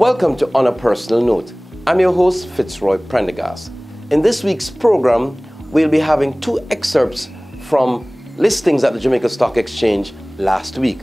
Welcome to On a Personal Note. I'm your host, Fitzroy Prendergast. In this week's program, we'll be having two excerpts from listings at the Jamaica Stock Exchange last week.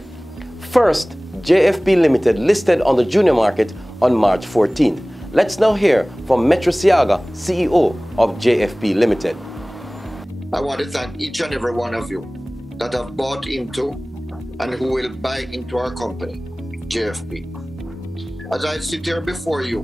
First, JFP Limited listed on the junior market on March 14th. Let's now hear from Metro Siaga, CEO of JFP Limited. I want to thank each and every one of you that have bought into and who will buy into our company, JFP. As I sit here before you,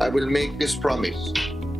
I will make this promise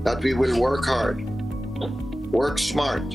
that we will work hard, work smart,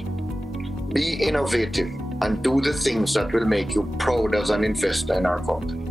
be innovative, and do the things that will make you proud as an investor in our company.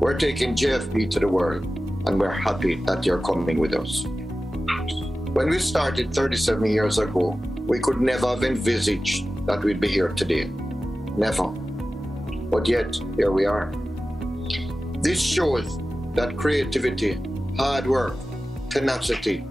We're taking JFP to the world, and we're happy that you're coming with us. When we started 37 years ago, we could never have envisaged that we'd be here today. Never. But yet, here we are. This shows that creativity, hard work, tenacity,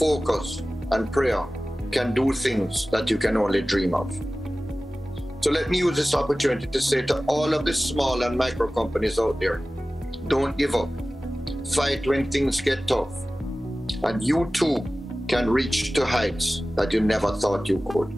focus, and prayer can do things that you can only dream of. So let me use this opportunity to say to all of the small and micro companies out there don't give up. Fight when things get tough. And you too can reach to heights that you never thought you could.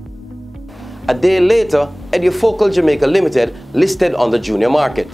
A day later, Edufocal Jamaica Limited listed on the junior market.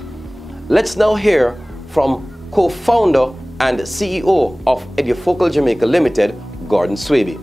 Let's now hear from co-founder and CEO of Edufocal Jamaica Limited, Gordon Swaby.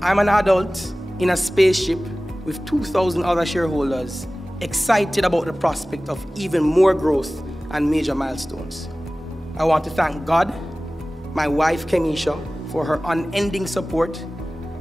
I'm an adult in a spaceship with 2,000 other shareholders, excited about the prospect of even more growth and major milestones. I want to thank God, my wife Kenisha, for her unending support,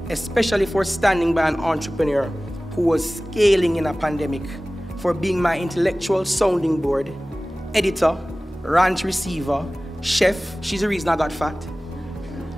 especially for standing by an entrepreneur who was scaling in a pandemic, for being my intellectual sounding board, editor, ranch receiver, chef. She's the reason I got fat.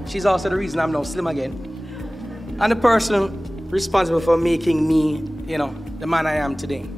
She's also the reason I'm now slim again. And the person responsible for making me, you know, the man I am today.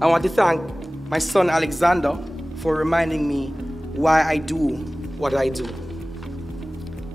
I want to thank my son Alexander for reminding me why I do what I do.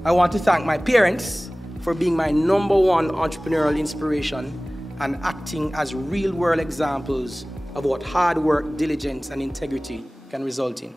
I want to thank my parents for being my number one entrepreneurial inspiration and acting as real world examples of what hard work, diligence, and integrity can result in.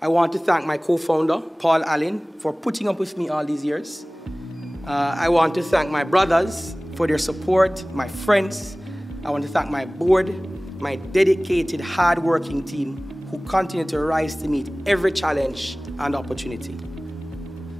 I want to thank my co-founder, Paul Allen, for putting up with me all these years. Uh, I want to thank my brothers for their support, my friends. I want to thank my board, my dedicated, hard working team who continue to rise to meet every challenge and opportunity.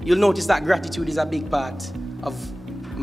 You'll notice that gratitude is a big part of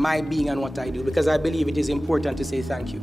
my being and what I do because I believe it is important to say thank you.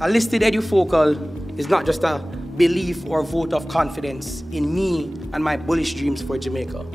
A listed edufocal is not just a belief or vote of confidence in me and my bullish dreams for Jamaica.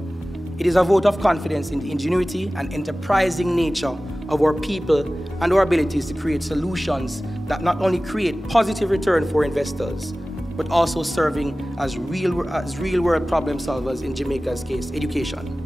It is a vote of confidence in the ingenuity and enterprising nature of our people and our abilities to create solutions that not only create positive return for investors, but also serving as real, as real world problem solvers in Jamaica's case, education.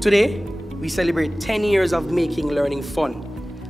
Today, we celebrate 10 years of making learning fun,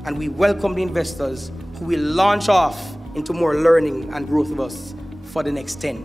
and we welcome the investors who will launch off into more learning and growth of us for the next 10.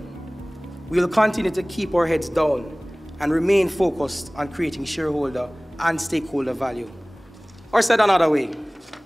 We will continue to keep our heads down and remain focused on creating shareholder and stakeholder value. Or said another way,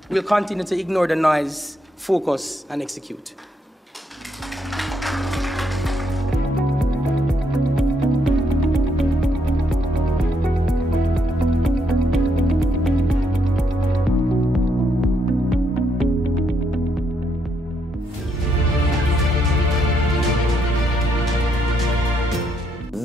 we'll continue to ignore the noise, focus, and execute.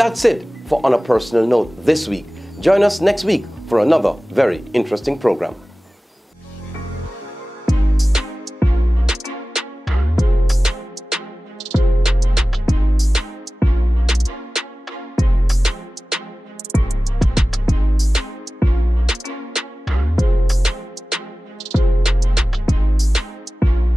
That's it for On a Personal Note this week. Join us next week for another very interesting program.